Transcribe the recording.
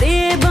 दे